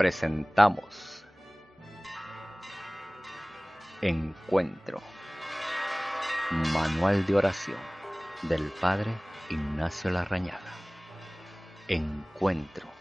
Presentamos Encuentro. Manual de oración del Padre Ignacio Larrañaga. Encuentro.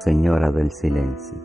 Señora del Silencio.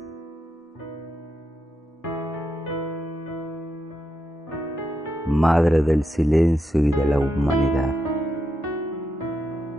Madre del silencio y de la humanidad,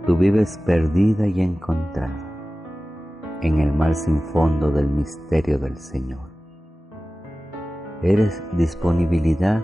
tú vives perdida y encontrada en el mar sin fondo del misterio del Señor. Eres disponibilidad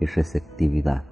y receptividad,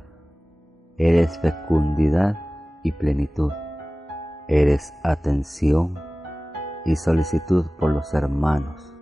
eres fecundidad y plenitud, eres atención y solicitud por los hermanos.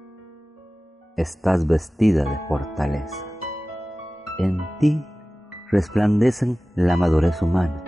Estás vestida de fortaleza. En ti resplandecen la madurez humana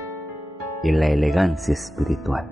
y la elegancia espiritual.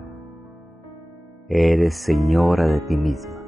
Eres señora de ti misma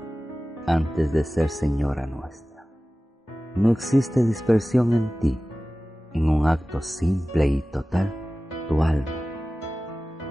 antes de ser señora nuestra. No existe dispersión en ti. En un acto simple y total, tu alma,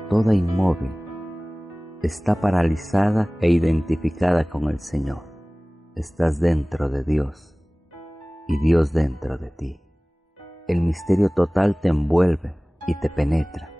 toda inmóvil, está paralizada e identificada con el Señor. Estás dentro de Dios y Dios dentro de ti. El misterio total te envuelve y te penetra,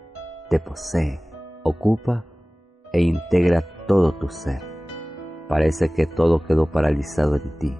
te posee, ocupa e integra todo tu ser. Parece que todo quedó paralizado en ti,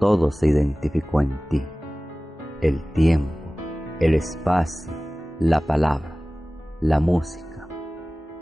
todo se identificó en ti. El tiempo, el espacio, la palabra, la música,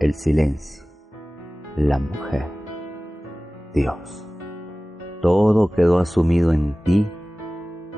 el silencio la mujer, Dios. Todo quedó asumido en ti.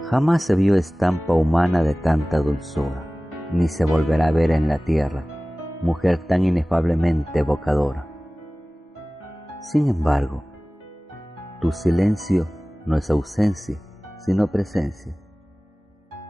Jamás se vio estampa humana de tanta dulzura, ni se volverá a ver en la tierra mujer tan inefablemente evocadora. Sin embargo, tu silencio no es ausencia, sino presencia.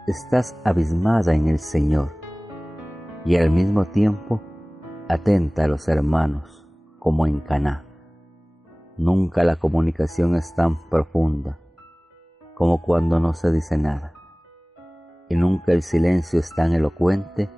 Estás abismada en el Señor y al mismo tiempo atenta a los hermanos como en Caná. Nunca la comunicación es tan profunda como cuando no se dice nada. Y nunca el silencio es tan elocuente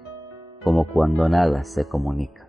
como cuando nada se comunica.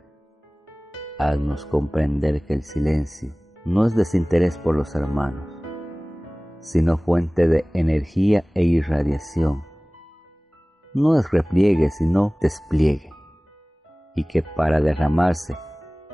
Haznos comprender que el silencio no es desinterés por los hermanos, sino fuente de energía e irradiación. No es repliegue, sino despliegue, y que para derramarse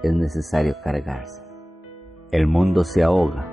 es necesario cargarse. El mundo se ahoga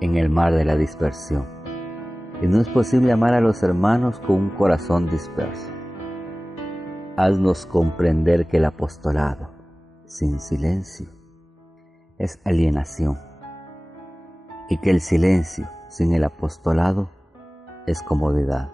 en el mar de la dispersión y no es posible amar a los hermanos con un corazón disperso. Haznos comprender que el apostolado sin silencio es alienación y que el silencio sin el apostolado es comodidad.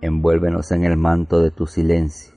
Envuélvenos en el manto de tu silencio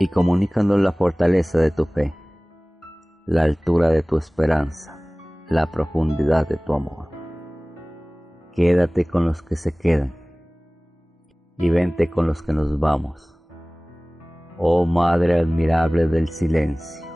y comunícanos la fortaleza de tu fe, la altura de tu esperanza, la profundidad de tu amor. Quédate con los que se quedan y vente con los que nos vamos. Oh Madre admirable del silencio.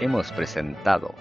Hemos presentado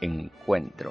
Encuentro